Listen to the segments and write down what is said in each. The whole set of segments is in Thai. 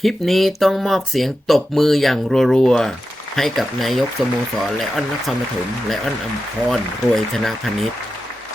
คลิปนี้ต้องมอบเสียงตบมืออย่างรัวๆ ให้กับนายกสโมสรไลออนนครปฐมไลออนอัมพรรวยธนาพนิช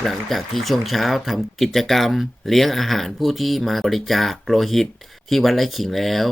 หลังจากที่ช่วงเช้าทำกิจกรรม เลี้ยงอาหารผู้ที่มาบริจาคโลหิตที่วัดไร่ขิงแล้ว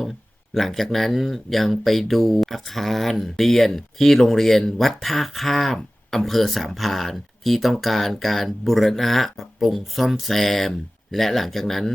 หลังจากนั้นยังไปดูอาคารเรียนที่โรงเรียนวัดท่าข้ามอำเภอสามพรานที่ต้องการการบูรณะปรับปรุงซ่อมแซม และหลังจากนั้น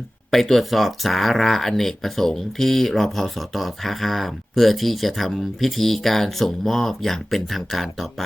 ตรวจสอบสาราอเนกประสงค์ที่รอพอสตท่าข้าม เพื่อที่จะทำพิธีการส่งมอบอย่างเป็นทางการต่อไป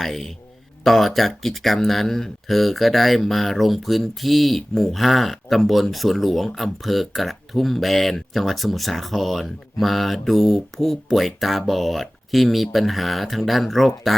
ต่อจากกิจกรรมนั้น เธอก็ได้มาลงพื้นที่หมู่ 5ตำบลสวนหลวงอำเภอกระทุ่มแบน จังหวัดสมุทรสาคร มาดูผู้ป่วยตาบอดที่มีปัญหาทางด้านโรคไต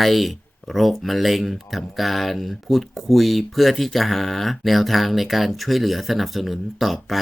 โรคมะเร็งทำการพูดคุยเพื่อที่จะหาแนวทางในการช่วยเหลือสนับสนุนต่อไป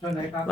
ส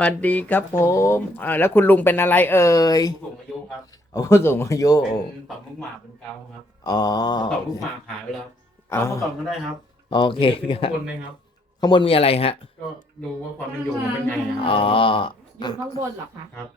วัสดีครับผมอ่าแล้วคุณลุงเป็นอะไรเอ่ยผู้สูงอายุครับโอ้สูงอายุเป็นต่อมลูกหมากเป็นเกาครับอ๋อต่อมลูกหมากหายไปแล้วอ๋อเอามาก่อนก็ได้ครับ โอเคมีครับคนไหมครับข้างบนมีอะไรฮะ ก็ดูว่าความเป็นอยู่มันเป็นไงครัอ๋ออยู่ข้างบนเหรอคะครับ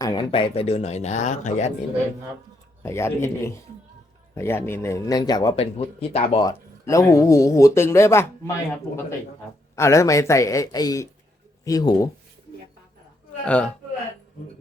อ่างั้นไปไปดูหน่อยนะขออนุญาตนิดนึงครับขออนุญาตนิดนึงขออนุญาตนิดนึงเนื่องจากว่าเป็นผู้ที่ตาบอด แล้วหูหูหูตึงด้วยป่ะไม่ครับปกติครับอ้าวแล้วทำไมใส่ไอ้ไอ้ ที่หู เออ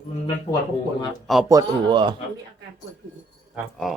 มันมันปวดหูครับอ๋อปวดหูเหรอมีอาการปวดหูอ๋อ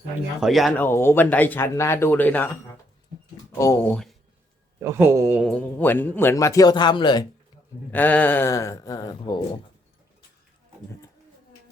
ใช่ครับ ขออนุญาตโอ้โหบันไดชันน่าดูเลยนะ ครับ โอ้ยโอ้โห เหมือนเหมือนมาเที่ยวถ้ำเลย เออเออโห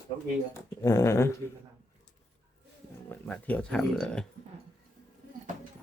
โอเคครับเออเหมือนมาเที่ยวถ้ำเลย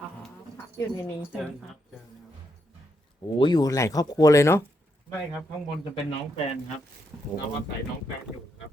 อ๋อพักอยู่ในนี้ใช่เชิไหมญคคะรับเชิญครับโอ้อยู่หลายครอบครัวเลยเนาะไม่ครับข้างบนจะเป็นน้องแฟนครับ โอ้เราอาศัยน้องแฟนอยู่ครับ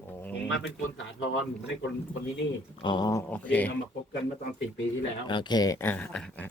โอ้ผมมาเป็นคนสาทรผมไม่ได้คนคนนี้นี่อ๋อโอเค เรียนเรามาคบกันเมื่อตอนสี่ปีที่แล้ว โอเค อ่าอ่าอ่า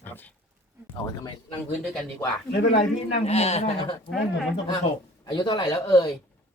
เอาทำไมนั่งพื้นด้วยกันดีกว่า ไม่เป็นไรพี่นั่งข้างบนก็ได้ครับเพราะว่าผมมันสกปรกอายุเท่าไหร่แล้วเอ่ย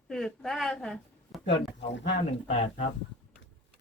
คือได้ค่ะ เกิดของห้าหนึ่งแปดครับ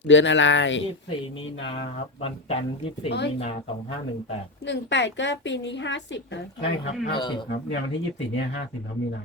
เดือนอะไร ยี่สี่มีนาครับวันจันทร์ยี่สี่มีนาสองห้าหนึ่งแปดหนึ่งแปดก็ปีนี้ห้าสิบแล้วใช่ครับห้าสิบครับเนี่ยวันที่ยี่สี่เนี่ยห้าสิบครับมีนา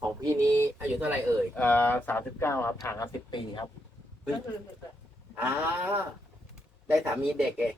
ของพี่นี้อายุเท่าไหร่เอ่ยเอ่อสามสิบเก้าครับห่างกันสิบปีครับก็คืออ่าได้สามีเด็กเอง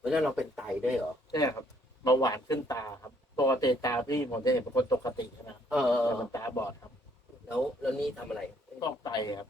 แล้วเราเป็นไตด้วยเหรอใช่ครับเบาหวานขึ้นตาครับปกติตาพี่ผมจะเห็นเป็นคนปกตินะเออแต่มันตาบอดครับ แล้วแล้วนี่ทำอะไร ฟอกไตครับ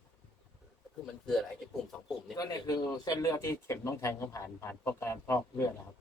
คือมันคืออะไรไอ้ปุ่มสองปุ่มเนี่ยก็เนี่ยคือเส้นเลือดที่เข็มต้องแทงเขาผ่านผ่านเพราะการฟอกเลือดนะครับ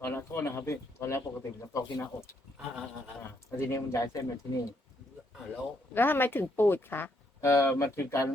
ตอนนั้นโทษนะครับพี่ตอนแรกปกติจะฟอกที่หน้าอกอ่าอ่าอ่าอ่าอ่าแล้วทีนี้มันย้ายเส้นมาที่นี่ อ่าแล้วแล้วทำไมถึงปูดคะเออมันคือการ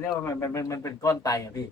เรียกว่ามันมันมันมันเป็นก้อนไตอะพี่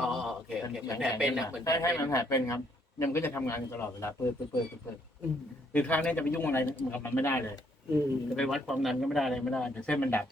อ๋อโอเคโอเคเหมือนแผลเป็นนะเหมือนแผลใช่เป็ใช่นมันแผลเป็นครับเนี่ยมันก็จะทำงานอยู่ตลอดเวลาเปิดเปิดเปิดเปิดเปิดอืมคือข้างเนี้จะไปยุ่งอะไรกับมันไม่ได้เลย อืมจะไปวัดความดันก็ไม่ได้อะไรไม่ได้เดี๋ยวเส้นมันดับ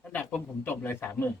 ถ้าดับปุ๊บผมจบเลยสามหมื่น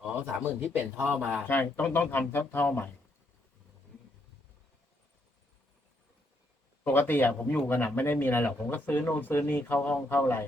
อ๋อสามหมื่นที่เป็นท่อมา ใช่ต้องต้องทำท่อใหม่ ปกติอะผมอยู่กันอะไม่ได้มีอะไรหรอกผมก็ซื้อโน่นซื้อนี่เข้าห้องเข้าอะไร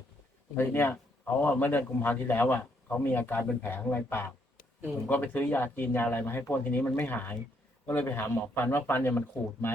เฮ้ยเนี่ยเขาอะเมื่อเดือนกุมภาพันธ์ที่แล้วอะเขามีอาการเป็นแผลข้างในปาก อืผมก็ไปซื้อยาจีนยาอะไรมาให้พ่นทีนี้มันไม่หาย ก็เลยไปหาหมอฟันว่าฟันเนี่ยมันขูดไหม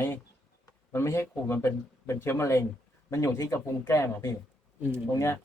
มันไม่ใช่ขูดมันเป็นเป็นเชื้อมะเร็ง มันอยู่ที่กระพุ้งแก้มอะพี่อืมตรงเนี้ย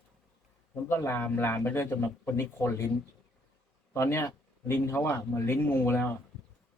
มันก็ลามลามไปเรื่อยจนมาคนนี้โคนลิ้น ตอนเนี้ย ลิ้นเขาอะเหมือนลิ้นงูแล้วอะ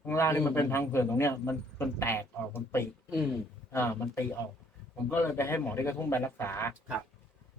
ข้างล่างนี่มันเป็นพังผืดตรงเนี้ยมันมันแตกออกมันปีอืม อ่า มันตีออก ผมก็เลยไปให้หมอที่กระทุ่มไปรักษาครับ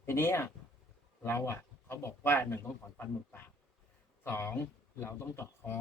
ทีนี้อะเราอะเขาบอกว่าหนึ่งต้องถอนฟันหมดปากสองเราต้องเจาะคอ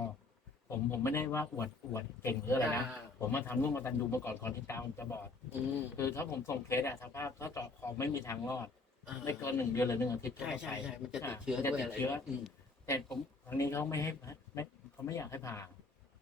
ผมผมไม่ได้ว่าอวดอวดเก่งหรืออะไรนะ ผมมาทำร่วมมาตันดูมาก่อนก่อนที่ตาผมจะบอด อืมคือถ้าผมส่งเคสอะสภาพถ้าเจาะคอไม่มีทางรอด อ่าไม่เกินหนึ่งเดือนหรือหนึ่งอาทิตย์ใช่ใช่ใช่มันจะติดาเชื้อมันจะด้วยติดอะไรเชื้อ อืมแต่ผมทางนี้เขาไม่ให้ไม่เขาไม่อยากให้ผ่า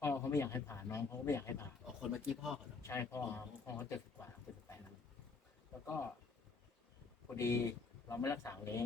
พ่อเขาไม่อยากให้ผ่าน้องเขาก็ไม่อยากให้ผ่าอ๋อคนเมื่อกี้พ่อเหรอ ใช่พ่อเขาพ่อเขาเจ็ดสิบกว่าเจ็ดสิบแปดแล้วก็พอดีเราไม่รักษาตรงนี้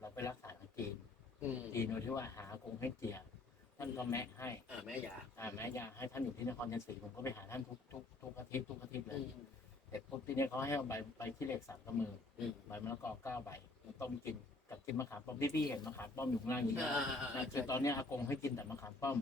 เราไปรักษาทางจีนอืมจีนโดยที่ว่าหากงให้เจียท่านก็แมะให้อ่าแม่ยาอ่าแม้ยาให้ท่านอยู่ที่นครชัยศรีผมก็ไปหาท่านทุกทุกทุกอาทิตย์ทุกอาทิตย์เลอืยมเสร็จปุ๊บทีนี้เขาให้เอาใบใบขี้เหล็กสามกระมืออืมใบมะละกอเก้าใบมาต้มกินกับกินมะขามป้อมที่พี่เห็นมะขามป้อมอยู่ข้างล่างอย่างนี้อ่าอ่าอ่านะคือตอนเนี้ยอากงให้กินแต่มะขามป้อม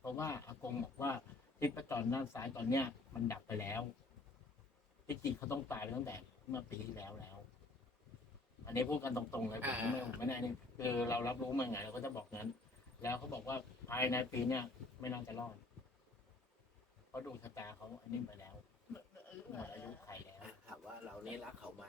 เพราะว่าอากงบอกว่าทิศประจรด้านซ้ายตอนเนี้ยมันดับไปแล้วที่จริงเขาต้องตายไปตั้งแต่เมื่อปีที่แล้วแล้ว อันนี้พูดกันตรงๆเลยผมไม่ผมไม่ได้นี่คือเรารับรู้มาไงเราก็จะบอกงั้น แล้วเขาบอกว่าภายในปีเนี้ยไม่น่าจะรอดเพราะดูชะตาเขาอันนี้ไปแล้วหมดอายุไขแล้วถามว่าเรานี่รักเขาไหม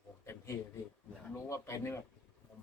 โอ้เต็มที่เลยพี่ผมรู้ว่าเป็นนี่แบบผม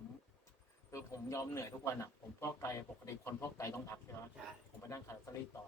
คือผมยอมเหนื่อยทุกวันอะ ผมฟอกไตปกติคนฟอกไตต้องพักใช่ไหมใช่ผมไปนั่งขายลอตเตอรี่ต่อ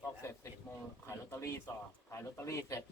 ฟอกเสร็จสิบโมงขายลอตเตอรี่ต่อ ขายลอตเตอรี่เสร็จ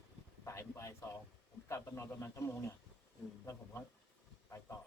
สายบ่ายสองผมกลับไปนอนประมาณชั่วโมงเนี่ยอืมแล้วผมก็ไปต่อ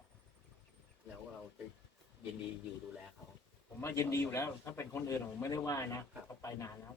แล้วเราจะ ยินดีอยู่ดูแลเขาผมว่ายินดีอยู่แล้ว ถ้าเป็นคนอื่นผมไม่ได้ว่านะครับเขาไปนานแล้ว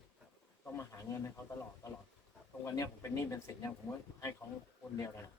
ต้องมาหาเงินให้เขาตลอดตลอดตรงวันเนี้ยผมเป็นหนี้เป็นสินเนี่ยผมว่าให้เขาคนเดียวเลยนะ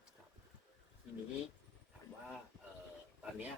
ทีนี้ถามว่าเอ่อตอนเนี้ย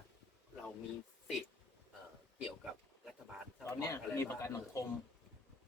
เรามีสิทธิ์เอ่อเกี่ยวกับรัฐบาลตอนเนี้ยซัพพร์มีประกันสังคม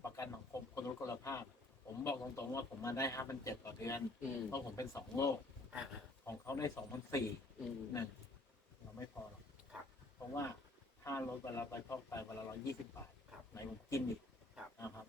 ประกันสังคมคนรู้คุณภาพ ผมบอกตรงๆว่าผมมาได้ห้าพันเจ็ดต่อเดือนอืมเพราะผมเป็นสองโรคอ่าของเขาได้สองพันสี่อืมหนึ่งเราไม่พอหรอกค รับเพราะว่าถ้ารถเวลาไปฟอกไตวันละร้อยยี่สิบบาทครับไหนผมกินอีกครับ นะครับ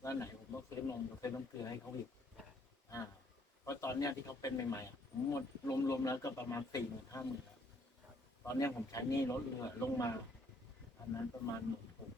แล้วไหนผมต้องซื้อนมซื้อน้ำเกลือให้เขาอีกอ่าอ่า เพราะตอนเนี้ยที่เขาเป็นใหม่ๆอะผมหมดรวมๆแล้วก็ประมาณสี่หมื่นห้าหมื่นแล้วตอนเนี้ยผมใช้หนี้รถเรือลงมา อันนั้นประมาณหมื่นหก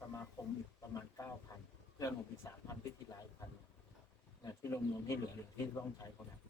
สมาคมอีกประมาณเก้าพันเพื่อนผมอีกสามพันพิธีลายพันเนี่ยที่รวมๆที่เหลือเหลือที่ต้องใช้คนนั้น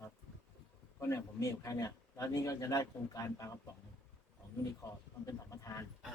ครับก็เนี่ยผมมีอยู่แค่เนี่ยแล้วนี่ก็จะได้โครงการปลากระป๋อง ของยูนิคอร์มันเป็นสัมปทาน อ่า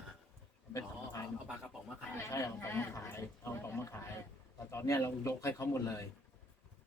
มันเป็นอ๋สัอมปทานเอาปลากระป๋องมาขายใช่เอาของมาขายเอาของมาขายแต่ตอนเนี้ยเรายกให้เขาหมดเลย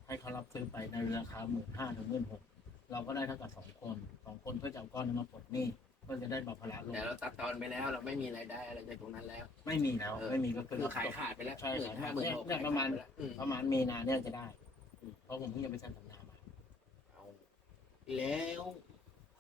ให้เขารับซื้อไปในราคาหมื่นห้าถึงหมื่นหกเราก็ได้เท่ากับสองคนสองคนเพื่อจะเอาก้อนนั้นมาปลดหนี้เพื่อจะได้เบาภาระลงแต่เราตัดตอนไปแล้วเราไม่มีรายได้อะไรจากตรงนั้นแล้ว ไม่มีแล้วเออไม่มีก็คือคือขายขาดไปแล้วใช่หมื่นห้าหมื่นหกเนี่ยประมาณอืมประมาณมีนาเนี่ยจะได้เพราะผมเพิ่งจะไปเซ็นสัญญามาเอาแล้ว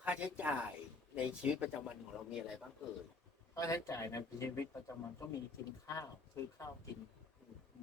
ค่าใช้จ่าย ในชีวิตประจำวันของเรามีอะไรบ้างเอ่ยค่าใช้จ่ายในชีวิตประจำวันก็มีกินข้าวซื้อข้าวกิน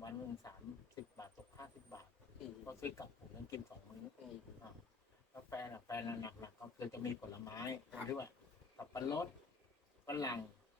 วันหนึ่งสามสิบบาทตกห้าสิบบาทอืมก็ซื้อกลับผมนั้นกินสองมื้ออืมกาแฟน่ะแฟนน่ะหนักๆก็คือจะมีผลไม้ครับด้วยสับปะรดฝรั่ง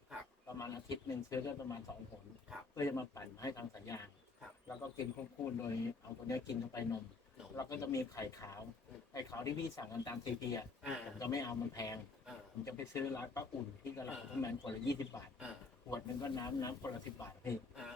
ครับประมาณอาทิตย์หนึ่งซื้อได้ประมาณสองผลครับเพื่อจะมาปั่นให้ทางสัญญาณครับแล้วก็กินควบคู่โดยเอาตัวเนี้ยกินเข้าไปนมหนูแล้วก็จะมีไข่ขาวอืมไข่ขาวที่พี่สั่งกันตามซีพีอะอ่าผมจะไม่เอามันแพงอ่า ผมจะไปซื้อร้านป้าอุ่นที่ตลาดอ่าทุกแมนขวดละยี่สิบบาทอ่าขวดหนึงก็น้ำน้ำขวดละสิบบาทพี่อ่า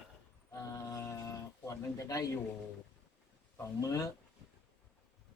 เอ่อขวดหนึงจะได้อยู่สองมื้อ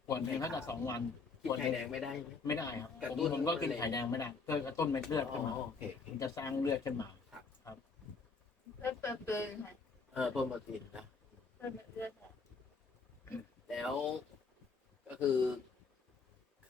ขวดหนึงถ้าจะสองวันกินขวดหไข่นึ่งแดงไม่ได้ไหม ไม่ได้ครับกระผมตุ้น ผมก็กินเลยไข่แดงไม่ได้เพื่อกระตุ้นเม็ดเลือดอ๋ขึ้นมาอโอเค มันจะสร้างเลือดขึ้นมาเลือดเติมเติมค่ะเออเพิ่มโปรตีนนะเลือดเลือดค่ะแล้วก็คือ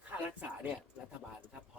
ค่ารักษาเนี่ย รัฐบาลซัพพอร์ต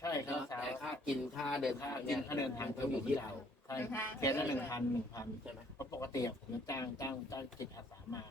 ใช่ครับแต่ค่ากินค่าเดินทาค่างกิเนี่นยค่าเดินทางต้องอยู่ที่เราใช่เคสละหนึ่งพันหนึ่งพันใช่ไหมเพราะปกติอะผมจะจ้างจ้างจ้างจิตอาสามา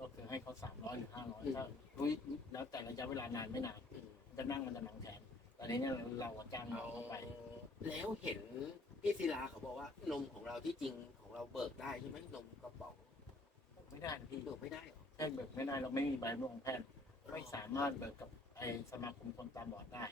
ก็คือให้เขาสามร้อยหรือห้าร้อยอืมถ้ารู้แล้วแต่ระยะเวลานานไม่นานอืมจะนั่งมันจะหนังแขนแต่นี้เนี่ยเราเราอะจ้างน้เอาองเขาไป แล้วเห็นพี่ศิลาเขาบอกว่านมของเราที่จริงของเราเบิกได้ใช่ไหมนมกระป๋องไม่ได้นะพี่เบิกไม่ได้เหรอแค่เบิกไม่ได้เราไม่มีใบรับรองแพทย์ไม่สามารถเบิกกับไอสมาคมคนตาบอดได้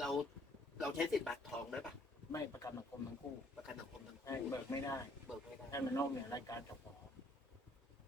เราเราใช้สิทธิ์บัตรทองได้ปะไม่ประกันสังคมทั้งคู่ประกันสังคมทั้งให้คู่เบิกไม่ได้เบิกไม่ได้ให้มันนอกเหนือรายการกับหมอ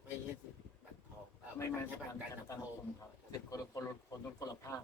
ไม่ใช่สิทธิ์บัตรทองเอ่อไม่ไม่ใช่ประประกันกันประสักันงสังคคมมครับสิทธิ์คนละคนละคนละคนละภาพ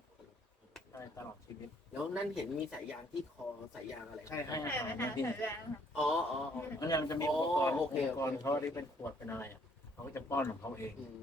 ใช่ตลอดชีวิต แล้วนั่นเห็นมีสายยางที่คอสายยางอะไรใช่ให้อาใช่หารค่ะนะพี่ใช่แรงค่ะอ๋ออ๋ออ๋อแล้วเนี่ยมันจะมีอุปกรณ์โออุเค ปกรณ์โอเคเขาที่เป็นขวดเป็นอะไรอะเขาก็จะป้อนของเขาเองอืม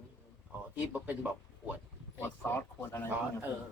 อ๋อที่เป็นบอกขวดขวดซอสขวดอะไรซอสพวกนี้ยเออ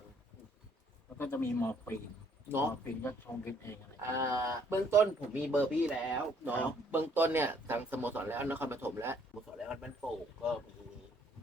แล้วก็จะมีมอร์ฟีนมเนาะอร์ฟีนก็ชงกินเองอะไรอ่าเบื้องต้นผมมีเบอร์พี่แล้วครัเนาะบเบื้องต้นเนี่ยทางสโมสรแล้วนครปฐมและสโมสรแล้วบ้านโป่งก็มี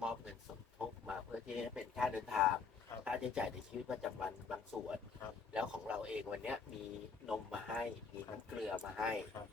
มอบเงินสมทบมาเพื่อที่จะเป็นค่าเดินทางครับ ค่าใช้จ่ายในชีวิตประจำวันบางส่วน ครับแล้วของเราเองวันเนี้ยมีนมมาให้มีน้ำเกลือมาให้ ครับ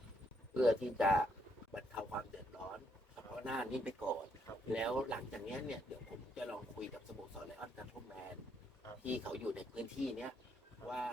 เพื่อที่จะบรรเทาความเดือดร้อนเฉพาะหน้านี้ไปก่อน ครับแล้วหลังจากเนี้ยเนี่ยเดี๋ยวผมจะลองคุยกับสโมสรไลออนการทุ่มแมนครับ ที่เขาอยู่ในพื้นที่เนี้ยว่า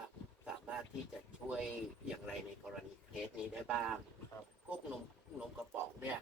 สามารถที่จะช่วยอย่างไรในกรณีเคสนี้ได้บ้างครับพวกนมนมกระป๋องเนี่ย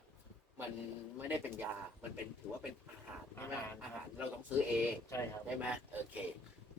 มันไม่ได้เป็นยา มันเป็นถือว่าเป็นอาหารใช่ไหมอาหารอาหารเราต้องซื้อเองใช่ครับได้ไหมโอเค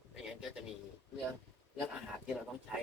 ไม่งั้นก็จะมีเรื่องเรื่องอาหารที่เราต้องใช้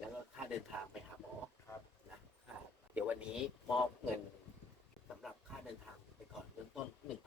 แล้วก็ค่าเดินทางไปหาหมอครับนะค่าเดี๋ยววันนี้มอบเงินสำหรับค่าเดินทางไปก่อนเบื้องต้นหนึ่ง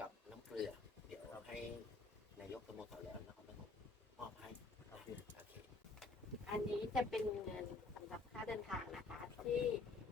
กับน้ำเกลือ เดี๋ยวเราให้ นายกสโมสรแล้วนะครับมอบให้โอเคอันนี้จะเป็นเงินสำหรับค่าเดินทางนะคะ ที่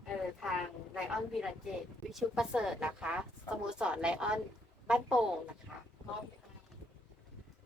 เอ่อทางไลออนวีรเจตวิชุประเสริฐนะคะสโมสรไลออนบ้านโป่งนะคะมอบให้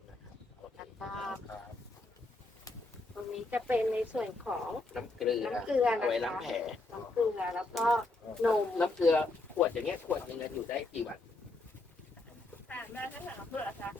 นะครับโอเคแล้วก็ครับตรงนี้จะเป็นในส่วนของน้ำเกลือน้ำเกลือเอาไว้นะล้างคะแผลน้ำเกลือแล้วก็นม น้ำเกลือขวดอย่างเงี้ยขวดหนึงอะอยู่ได้กี่วันสามแม่ให้สามเพื่อค่ะ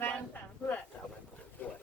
สามแม่สามเพื่อสามวันสองขวด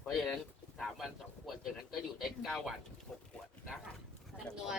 เพราะฉะนั้นสามวันสองขวดจากนั้นก็อยู่ได้เก้าวันหกขวดนะจำนวน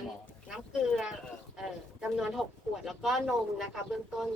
น้ำเกลือ เออเอ่อจำนวนหกขวดแล้วก็นมนะคะ เบื้องต้น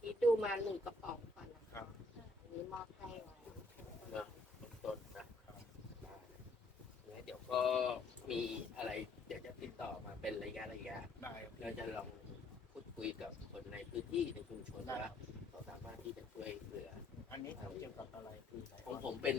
คิดดูมาหนึ่งกระป๋องก่อนนะคะอันนี้มอบให้ไว้เนอะต้นๆนะแล้วเดี๋ยวก็มีอะไรเดี๋ยวจะติดต่อมาเป็นระยะระยะ ได้ครับเราจะลองพูดคุยกับคนในพื้นที่ในชุมชนได้ว่า เกี่ยวกับอะไรคือไหนของผมเป็น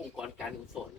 องค์กรการกุศล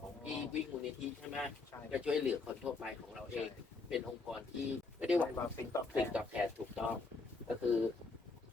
ของที่วิ่งมูลนิธิใช่ไหมใช่จะช่วยเหลือคนทั่วไปของเราเอง เป็นองค์กรที่ไม่ได้หวังความสิ่งตอบแทสิ่งนตอบแทนถูกต้อง ก็คือ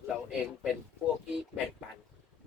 เราเองเป็นพวกที่แบ่งปัน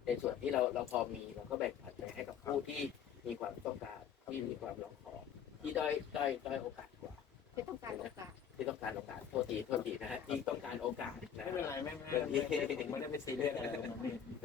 ในส่วนที่เราเราพอมีเราก็แบ่งปันไปให้กับผู้ที่มีความต้องการที่มีความร้องขอที่ด้อยด้อยด้อยโอกาสกว่าที่ต้องการโอกาสที่ต้องการโอกาสโทษทีโทษทีนะฮะที่ต้องการโอกาสนะไม่เป็นไรไม่ไม่ไม่ไม่ผมไม่ได้ไปซีเรียสอะไรตรงนั้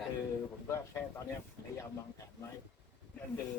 นนี่คือผมก็แค่ตอนเนี้ยพยายามวางแผนไว้ก็คือ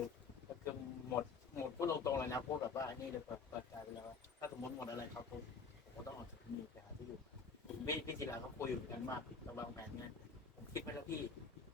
ก็คือหมดหมดพูดตรงๆเลยนะพูดแบบว่าอันนี้เลยเปิดเปิดใจไปแล้วว่าถ้าสมมติหมดอะไรครับผมผมก็ต้องออกจากที่นี่ไปหาที่อยู่ผมพี่พี่จิราเขาคุยอยู่กันมากเราวางแผนไงผมคิดไว้แล้วพี่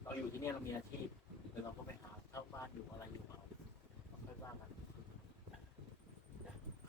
เราอยู่ที่เนี่ยเรามีอาชีพเดี๋ยวเราก็ไปหาเช่าบ้านอยู่อะไรอยู่เอาเราค่อยว่ากัน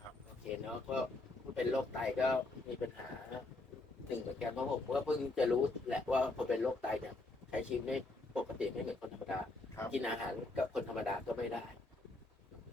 ครับ โอเคเนาะก็เป็นโรคไตก็มีปัญหาหนึ่งเหมือนกันเพราะผมก็เพิ่งจะรู้แหละว่าพอเป็นโรคไตเนี่ย ใช้ชีวิตไม่ปกติไม่เหมือนคนธรรมดา ครับกินอาหารกับคนธรรมดาก็ไม่ได้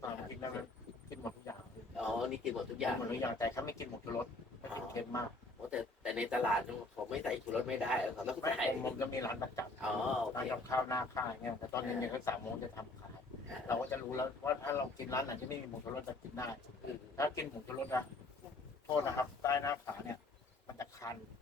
ตามกินได้ไหมกินหมดทุกอย่างอ๋อ นี่กินหมดทุกอกินย่างหมดทุกอย่างแต่เขาไม่กินหมดทุกรสไม่กินเค็มมากโอ้แต่แต่ในตลาดเขาไม่ใส่ชูรสไม่ได้เขาต้องไม่ใส่ผมผมจะมีร้านประจำอ๋อโอเคร้านกับข้าวหน้าค่ายเนี่ยแต่ตอนเย็นๆก็สามโมงจะทำขาย เราก็จะรู้แล้วว่าถ้าเรากินร้านไหนที่ไม่มีหมูทรสจะกินได้ อืมถ้ากินหมูทรสนะโทษนะครับ ใต้หน้าขาเนี่ย มันจะคันอ๋อ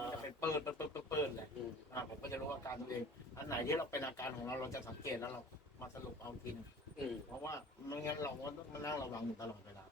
มันจะเป็นเปิ้ลเปิ้ลเปิ้ลเปิ้ลเปิ้ลเลยอืมอ่าผมก็จะรู้อาการตัวเอง อันไหนที่เราเป็นอาการของเราเราจะสังเกตแล้วเรามาสรุปเอากิน อืมเพราะว่าไม่งั้นเราก็ต้องมานั่งระวังอยู่ตลอดเวลา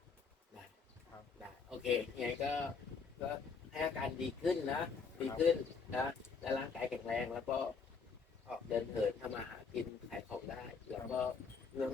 ได้โอเคยังไงก็ก็ให้อาการดีขึ้นนะดีขึ้นนะ และร่างกายแข็งแรงแล้วก็ออกเดินเหินทำมาหากินขายของได้ แล้วก็เรื่อง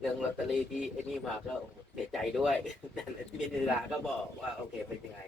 เรื่องลอตเตอรี่ที่ไอ้นี่มาก็โอ้โหเสียใจด้วยแต่ที่เป็นดาก็บอกว่าโอเคเป็นยังไง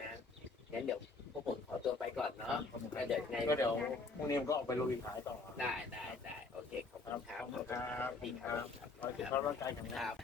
นะงั้นเดี๋ยวพ วกผมขอตัวไปก่อนเนาะแล้วเดี๋ยวยังไงก็เดี๋ยวพรุ่งนี้มันก็ออกไปลุยขายต่อได้ได้ได้โอเคขอบคุณครับขอบคุณครับดีครับขอให้สุขภาพร่างกายแข็งแรงครับ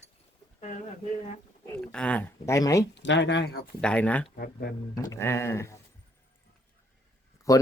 เออคือนะอ่า ได้ไหม ได้ได้ครับ ได้นะครับเดินอ่า คน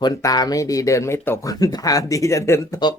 คนตาไม่ดีเดินไม่ตก คนตาดีจะเดินตก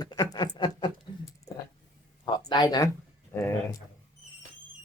พอได้นะ เออครับ